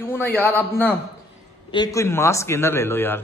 क्यों ना यार अब ना। एक कोई मास्क गेनर ले लो यार।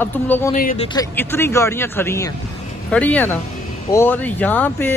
अब तुम लोगों ने ये देखा इतनी गाड़ियाँ खड़ी हैं। खड़ी है ना और यहाँ पे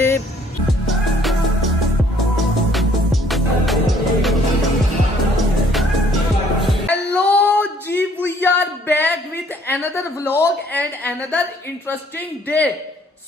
back with another vlog and another interesting day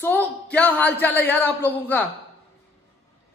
so क्या हाल चाल है यार आप लोगों का?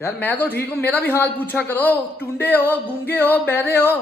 यार मैं तो ठीक हूँ मेरा भी हाल पूछा करो। टूंडे हो गूँगे हो बहरे हो।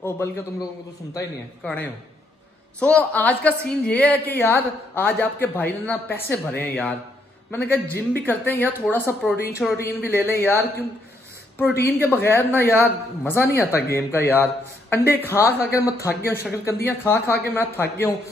ओ बल्कि तुम लोगों को तो सुनता ही नहीं है काणे हो। सो so, आज का सीन ये है कि यार आज आपके भाई ने ना पैसे भरे हैं यार। मैंने कहा जिम भी करते हैं यार थोड़ा सा प्रोटीन शोटीन भी ले लें यार क्यों? प्रोटीन के बगैर ना यार मज़ा नहीं आता गेम का यार। अंडे खा खा के मैं थक गया हूँ शकरकंदियाँ खा खा के मैं थक गया हूँ।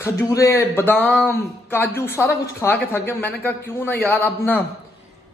खजूरे बादाम काजू सारा कुछ खा के थक गया मैंने कहा क्यों ना यार अब ना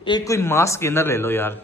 एक कोई मास गेनर ले लो यार।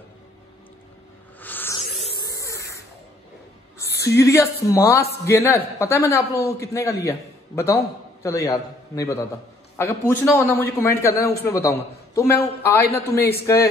सीरियस मास गेनर पता है मैंने आप लोगों को कितने का लिया? बताऊँ? चलो यार नहीं बताता। अगर पूछना हो ना मुझे कमेंट कर देना उसमें बताऊँगा। तो मैं आज ना तुम्हें इसके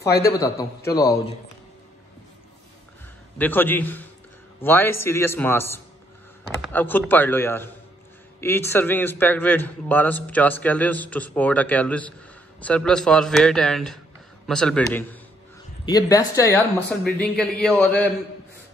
फ़ायदे बताता हूँ। चलो आओ जी। देखो जी वाई सीरियस मास अब खुद पढ़ लो यार। Each serving is packed with 1250 calories to support a calories surplus for weight and muscle building ये बेस्ट है यार मसल बिल्डिंग के लिए और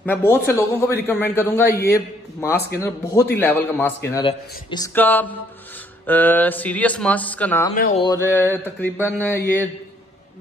मैं बहुत से लोगों को भी रिकमेंड करूँगा ये मास्क गेनर बहुत ही लेवल का मास्क गेनर है। इसका सीरियस मास्क का नाम है और तकरीबन ये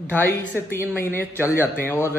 ढाई से तीन महीने चल जाते हैं और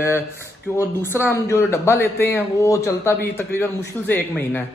क्यों और दूसरा हम जो डब्बा लेते हैं वो चलता भी तकरीबन मुश्किल से एक महीना है।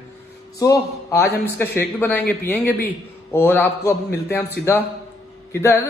सो आज हम इसका शेक भी बनाएँगे, पियेंगे भी और आपको अब मिलते हैं हम सीधा किधर?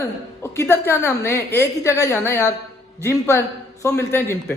और किधर जाना हमने? एक ही जगह जाना यार। जिम पर। सो मिलते हैं जिम पे।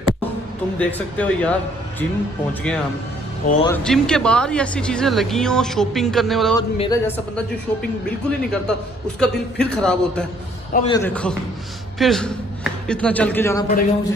तुम देख सकते हो यार जिम पहुँच गए हम। और जिम के बाहर ही ऐसी चीज़ें लगी हो शॉपिंग करने वाला और मेरा जैसा बंदा जो शॉपिंग बिल्कुल ही नहीं करता उसका दिल फिर खराब होता है। अब ये देखो फिर इतना चल के जाना पड़ेगा मुझे।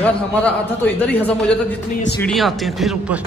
यार हमारा आधा तो इधर ही हजम हो जाता जितनी ये सीढ़ियाँ आती हैं फिर ऊपर।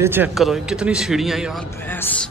ये चेक करो कितनी सीढ़ियाँ यार भैंस।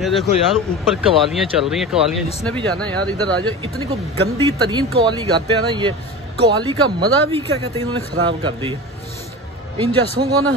ये देखो यार, ऊपर कवालियाँ चल रही हैं, कवालियाँ। जिसने भी जाना है यार, इधर आ जाओ। इतनी को गंदी, तरीन कवाली गाते हैं ना ये। कवाली का मज़ा भी क्या कहते हैं, इन्होंने खराब कर दी है। इन जैसों को ना,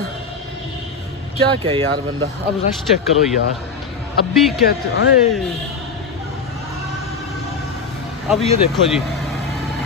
क्या क्या यार बंदा? अब रश चेक करो यार। अब भी कहते अब ये देखो जी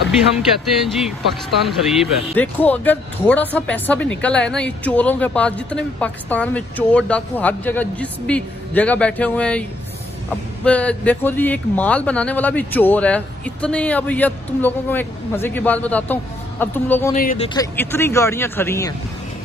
अभी हम कहते हैं जी, पाकिस्तान गरीब है। देखो, अगर थोड़ा सा पैसा भी निकल आए ना, ये चोरों के पास, जितने भी पाकिस्तान में चोर, डाकू, हर जगह, जिस भी जगह बैठे हुए हैं, अब देखो जी, एक माल बनाने वाला भी चोर है। इतने अब यह तुम लोगों को एक मज़े की बात बताता हूँ। अब तुम लोगों ने ये देखा, इतनी गाड़ियाँ खड़ी हैं।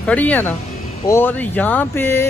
खड़ी है ना? और यहाँ पे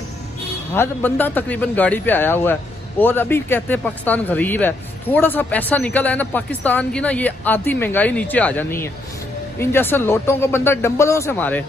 हर बंदा तकरीबन गाड़ी पे आया हुआ है। और अभी कहते हैं पाकिस्तान गरीब है। थोड़ा सा पैसा निकल है ना, पाकिस्तान की ना ये आधी महँगाई नीचे आ जानी है। इन जैसे लोटों को बंदा डंबलों से मारे।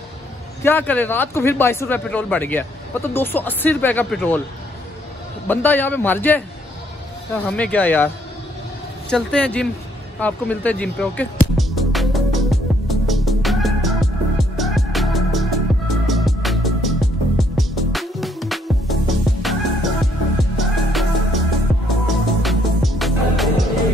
क्या करे, रात को फिर बाईस रुपये पेट्रोल बढ़ गया। पता दो सौ अस्सी रुपए का पेट्रोल। बंदा यहाँ पे मर जाए? तो हमें क्या यार? चलते हैं जिम। आपको मिलते हैं जिम पे, ओके?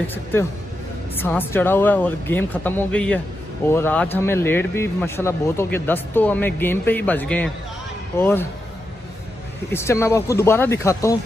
देख सकते हो। सांस चढ़ा हुआ है और गेम ख़त्म हो गई है। और आज हमें लेट भी, माशाल्लाह बहुत हो गया दस तो हमें गेम पे ही बच गए हैं। और इससे मैं आपको दोबारा दिखाता हूँ।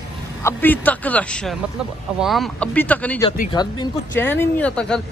अभी तक रश है। मतलब आवाम अभी तक नहीं जाती घर। इनको चैन ही नहीं आता घर।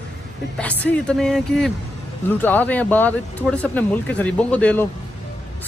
पैसे इतने हैं कि लुटा रहे हैं बाहर। थोड़े से अपने मुल्क के गरीबों को दे लो।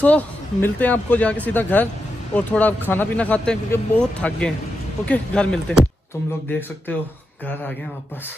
सो मिलते हैं आपको जाके सीधा घर। और थोड़ा खाना पीना खाते हैं क्योंकि बहुत थक गए हैं। ओके घर मिलते हैं। तुम लोग देख सकते हो। घर आ गए वापस।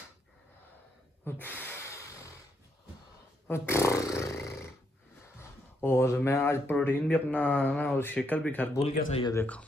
और मैं आज प्रोटीन भी अपना, ना, और शेकर भी घर भूल गया था, ये देखो।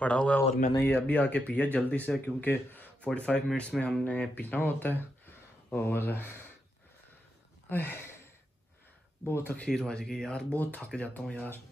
पड़ा हुआ है, और मैंने ये अभी आके पिया जल्दी से, क्योंकि 45 मिनट्स में हमने पीना होता है। और बहुत अखीर बज गई यार, बहुत थक जाता हूँ यार।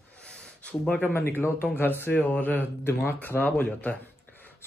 सुबह का मैं निकला होता हूँ घर से, और दिमाग ख़राब हो जाता है।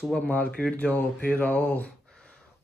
सुबह मार्केट जाओ, फिर आओ,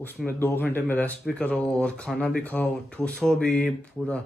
उसमें दो घंटे में रेस्ट भी करो और खाना भी खाओ, ठूसो भी पूरा।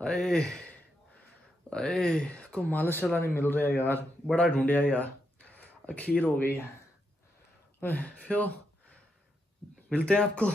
अरे अरे, को मालस चला नहीं मिल रहा यार, बड़ा ढूंढिया यार। अखीर हो गई है। फिर मिलते हैं आपको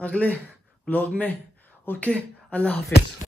अगले ब्लॉग में। ओके अल्लाह हाफिज़।